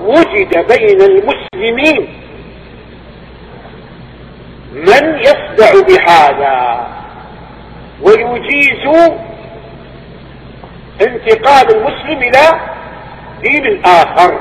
وجد بين المسلمين من يصدع بهذا ويجيز انتقال المسلم إلى دين الآخر.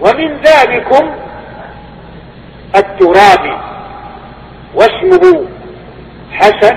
ومن ذلكم الترابي واسمه حسن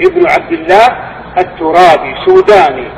ابن عبد الله الترابي سوداني.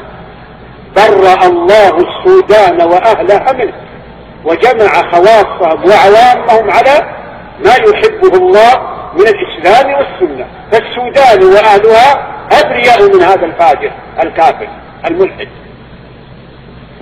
برأ الله السودان وأهلها منه وجمع خواصهم وعوامهم على ما يحبه الله من الإسلام والسنة. فالسودان وأهلها أبرياء من هذا الفاجر الكافر الملحد.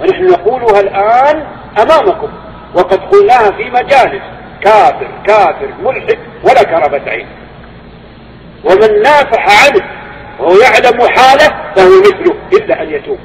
ونحن نقولها الآن أمامكم وقد قلناها في مجالس. كافر كافر ملحد ولا كربة عين. ومن نافح عنه وهو يعلم حاله فهو مثله إلا أن يتوب.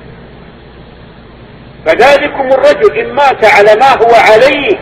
فذلكم الرجل إن مات على ما هو عليه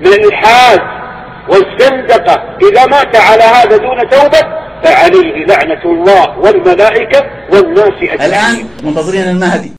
من الإلحاد والزندقة. إذا مات على هذا دون توبة فعليه لعنة الله والملائكة والناس أجمعين. الآن منتظرين المهدي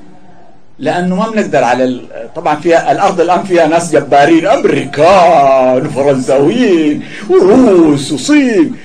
لأنه ما بنقدر على طبعا فيها الأرض الآن فيها ناس جبارين. أمريكان وفرنساويين وروس وصين.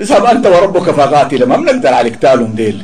اذهب أنت وربك فقاتلا ما بنقدر على قتالهم ديل.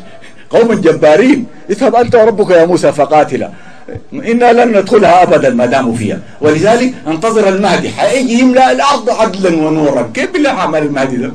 قوم جبارين. اذهب أنت وربك يا موسى فقاتلا. إنا لن ندخلها أبدا ما داموا فيها. ولذلك انتظر المهدي. حيجي يملأ الأرض عدلا ونورا. كيف عمل المهدي ده؟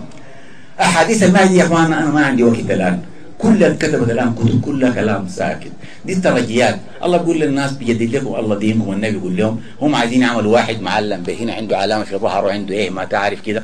أحاديث المهدي يا أخوان أنا ما عندي وقت الآن. كل كتبت الآن كتب كلها كلام ساكت. دي الترجيات. الله بيقول للناس بيجدد لكم الله دينكم والنبي يقول لهم هم عايزين يعملوا واحد معلم هنا عنده علامة في ظهره عنده إيه ما تعرف كده.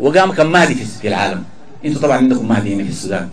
وقام كم مهدي في العالم. أنتوا طبعا عندكم مهدي هنا في السودان.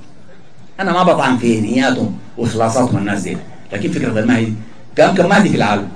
أنا ما بطعن في نياتهم وإخلاصاتهم الناس دي لكن فكرة المهدي كم كم مهدي في العالم.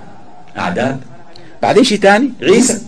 أعداد. بعدين شيء ثاني عيسى.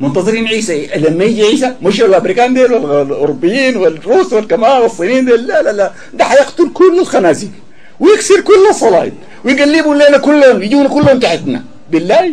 منتظرين عيسى. لما يجي عيسى مش الأمريكان ديل والأوروبيين والروس والكمان والصينيين ديل. لا لا لا. ده حيقتل كل الخنازير. ويكسر كل الصلايد. ويقلبوا لنا كلهم يجونا كلهم تحتنا. بالله.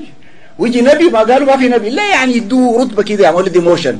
ويجي نبي ما قالوا ما في نبي. لا يعني يدوه رتبة كده يعملوا ديموشن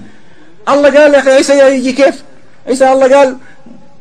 الله قال يا أخي عيسى يجي كيف؟ عيسى الله قال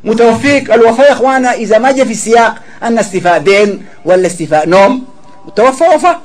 متوفيك الوفاة يا إخوانا إذا ما جاء في السياق أن استيفاء دين ولا استيفاء نوم توفى وفى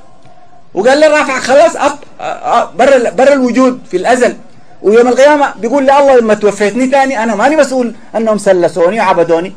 وقال لي رافع خلاص أب بر بر الوجود في الأزل. ويوم القيامة بيقول لي الله لما توفيتني ثاني أنا ماني مسؤول انهم سلسوني وعبدوني.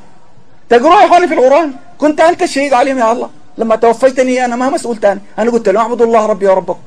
تقروا يا اخواني في القرآن كنت أنت الشهيد عليهم يا الله. لما توفيتني أنا ما مسؤول ثاني أنا قلت له اعبدوا الله ربي وربكم.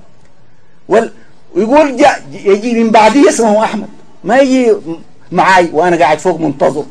وال ويقول يجي من بعدي اسمه أحمد. ما يجي معاي وأنا قاعد فوق منتظر.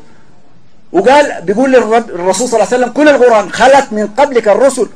وقال بيقول للرسول صلى الله عليه وسلم كل القرآن خلت من قبلك الرسل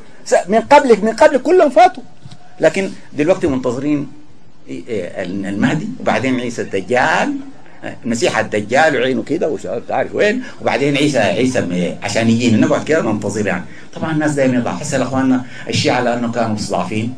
من قبلك من قبلك كلهم فاتوا. لكن دلوقتي منتظرين إيه، إيه، المهدي وبعدين عيسى الدجال المسيح الدجال وعينه كده ومش عارف وين؟ وبعدين عيسى عيسى عشان يجينا. نقعد كده ننتظر يعني. طبعا الناس دائما يضع حسن إخواننا الشيعة لأنه كانوا مستضعفين.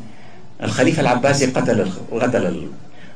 الخليفة العباسي قتل قتل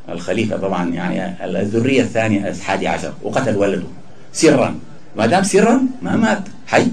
الخليفة طبعا يعني الذرية الثانية الحادي عشر وقتل ولده سرا. ما دام سرا ما مات. حي.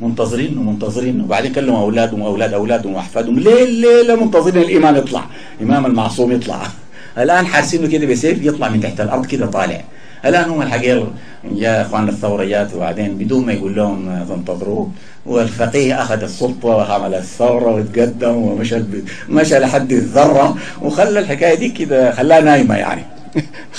منتظرين ومنتظرين. وبعدين كلموا أولادهم وأولاد أولادهم وأحفادهم. ليل ليله منتظرين الإمام يطلع. الامام المعصوم يطلع. الآن حاسينه كده بسيف يطلع من تحت الأرض كده طالع. الآن هم الحقيقة جاء إخوان الثوره جات وبعدين بدون ما يقول لهم تنتظروا والفقيه أخذ السلطة وعمل الثورة وتقدم ومشى مشى لحد الذرة. وخلى الحكاية دي كده خلاها نايمة يعني.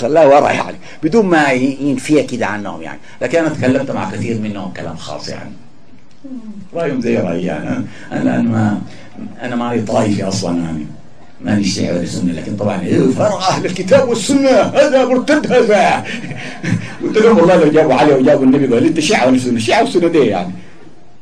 خلاها ورا يعني. بدون ما ينفيها كده عنهم يعني. لكن أنا تكلمت مع كثير منهم كلام خاص يعني. رأيهم زي رأيي يعني أنا أنا ما أنا ماني طائفي أصلا يعني. ماني شيعي ولا سنه لكن طبعا إيه، فرع أهل الكتاب والسنة. هذا مرتد هذا. قلت لهم والله لو جابوا علي وجابوا النبي قال أنت شيعة ولا سنه شيعة والسنة دي يعني.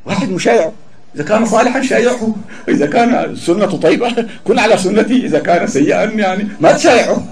واحد مشايع. إذا كان صالحا شايعه. إذا كان السنة طيبة كن على سنتي. إذا كان سيئا يعني ما تشايعه.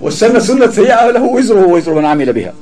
والسنة سنة سيئة له وزره ووزر من عمل بها.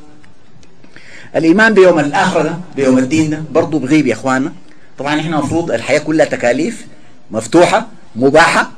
الإيمان بيوم الآخرة ده بيوم الدين ده برضه بغيب يا إخواننا. طبعا إحنا المفروض الحياة كلها تكاليف مفتوحة مباحة.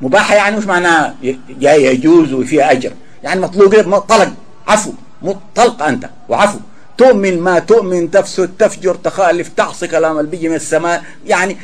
مباحة يعني مش معناها جاي يجوز وفيها أجر. يعني مطلوب طلق. عفو. طلق أنت. وعفو. تؤمن ما تؤمن تفسد تفجر تخالف تعصي كلام اللي بيجي من السماء. يعني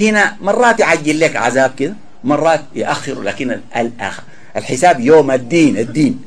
هنا مرات يعجل لك عذاب كده مرات يأخر لكن الآخر. الحساب يوم الدين الدين.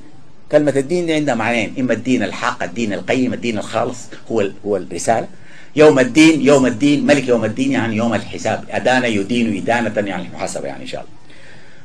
كلمة الدين دي عندها معنيين. إما الدين الحق الدين القيم الدين الخالص هو هو الرسالة. يوم الدين يوم الدين ملك يوم الدين يعني يوم الحساب. أدان يدين إدانة يعني المحاسبة يعني إن شاء الله.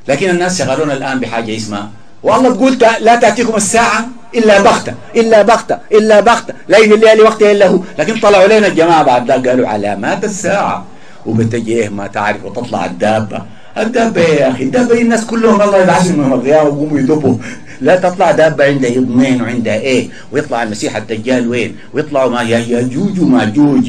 لكن الناس شغالون الآن بحاجة اسمها والله تقول لا تأتيكم الساعة إلا بغتة إلا بغتة إلا بغتة. لا يجي لي وقتها إلا هو. لكن طلعوا لنا الجماعة بعد ذلك قالوا علامات الساعة. وبتجيه ما تعرف وتطلع الدابة. الدابة يا أخي الدابة الناس كلهم الله يبعثهم من القيامة ويقوموا يدبوا. لا تطلع دابة عندها يضمين وعندها إيه؟ ويطلع المسيح الدجال وين؟ ويطلعوا ما يجوج وماجوج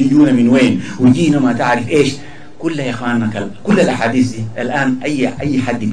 يجون من وين؟ ويجينا ما تعرف إيش؟ كلها يا اخواننا كل الأحاديث دي الآن اي أي حد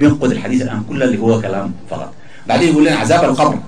بينقد الحديث الآن كل اللي هو كلام فقط. بعدين يقول لنا عذاب القبر.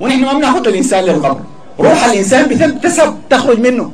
ونحن ما بناخذ الإنسان للقبر. روح الإنسان بتسب تخرج منه.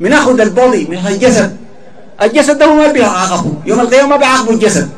بناخذ البودي من الجسد. الجسد ده ما بيعاقبه. يوم القيامة ما بيعاقبوا الجسد.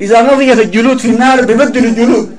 إذا نضجت الجلود في النار بيبدلوا الجلود.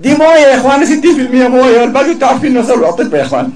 دي موية يا إخوان 60% موية. والباقي أنتوا عارفين نسال الاطباء يا إخوان.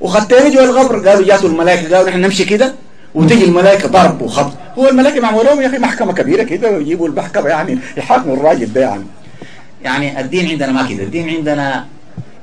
وخدتين جوا القبر قالوا جاتوا الملائكة قالوا نحن نمشي كده وتجي الملائكة ضرب وخبط. هو الملائكة معمول لهم يا أخي محكمة كبيرة كده ويجيبوا المحكمة يعني يحاكموا الراجل ده يعني. يعني الدين عندنا ما كده. الدين عندنا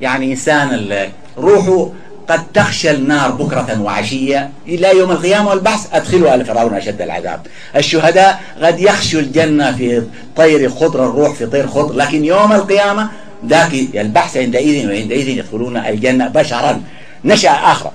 يعني إنسان روحه قد تخشى النار بكرة وعشية إلى يوم القيامة والبحث أدخلوا آل فرعون أشد العذاب. الشهداء قد يخشوا الجنة في طير خضر الروح في طير خضر لكن يوم القيامة ذاك البحث عندئذ وعندئذ يدخلون الجنة بشرا. نشأ آخر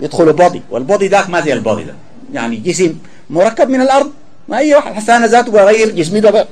يدخلوا بودي والبودي ذاك ما زي البودي ده. يعني جسم مركب من الأرض ما أي واحد حسانة ذاته بغير جسمي ده.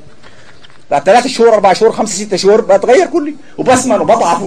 بعد ثلاث شهور أربع شهور خمسة ستة شهور بتغير كلي وبسمن وبضعف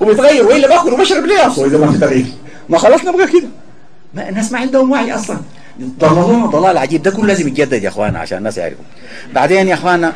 وبتغير وإلا باكل وبشرب ليه أصلا اذا ما في تغيير. ما خلاص نبقى كده. ما الناس ما عندهم وعي أصلا. ضلالون ضلال عجيب. ده كله لازم يتجدد يا اخوانا عشان الناس يعرفوا. بعدين يا اخوانا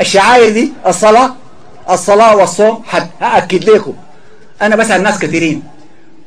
الشعائر دي الصلاة الصلاة والصوم حد هأكد لكم. أنا بسأل ناس كثيرين.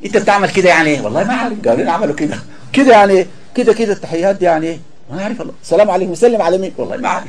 أنت بتعمل كده يعني إيه؟ والله ما أعرف. قالوا لي عملوا كده. كده يعني كده كده التحيات دي يعني إيه؟ ما أعرف والله. السلام عليكم. سلم على مين؟ والله ما أعرف.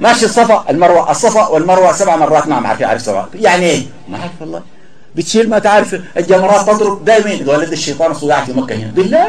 ماشي الصفا المروة الصفا والمروة سبع مرات. ما عارف يعرف سبع. يعني إيه؟ ما عارف والله. بتشيل ما تعرف الجمرات تضرب دائما ولد الشيطان صداع في مكة هنا. بالله.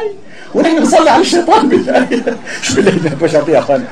ونحن نصلي على الشيطان بالله. شو بالله بشر يا أخوان؟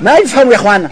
ما يفهموا يا اخواننا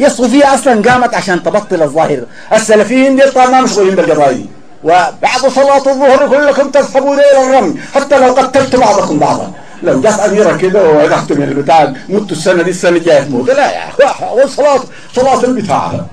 يا الصوفية أصلا قامت عشان تبطل الظاهر. السلفيين دي طبعا ما مشغولين بالقضايا. وبعد صلاة الظهر كلكم تذهبون إلى الرمي حتى لو قتلت بعضكم بعضا. لو جت أميرة كده ووقعت من البتاع مت السنة دي السنة الجاية تموت. لا يا أخي صلاة صلاة البتاع.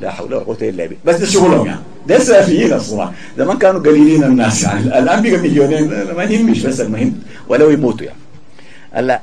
لا حول ولا قوة إلا بالله. بس ده شغلهم يعني. ده سلفيين أصلا. زمان كانوا قليلين الناس يعني. الآن بقى مليونين. ما يهمش بس المهم ولو يموتوا يعني. هلا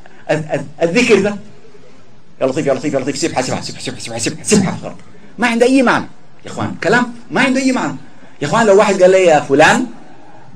الذكر ده. يا لطيف يا لطيف يا لطيف سبحة سبحة سبحة سبحة سبحة سبحة سبحة ما عنده أي معنى. يا إخوان كلام؟ ما عنده أي معنى. يا إخوان لو واحد قال لي يا فلان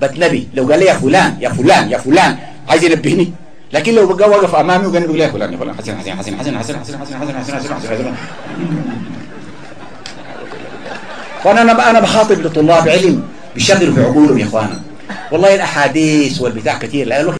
بتنبي. لو قال لي يا فلان يا فلان يا فلان. عايز ينبهني لكن لو بقى واقف امامي وقال بيقول يا فلان فلان حسين حسين حسين حسين حسين حسين حسين حسين حسين حسين حسين فانا أنا أنا بخاطب لطلاب علم بيشغلوا في عقولهم يا اخوانا والله الاحاديث والبتاع كثير لا الوقت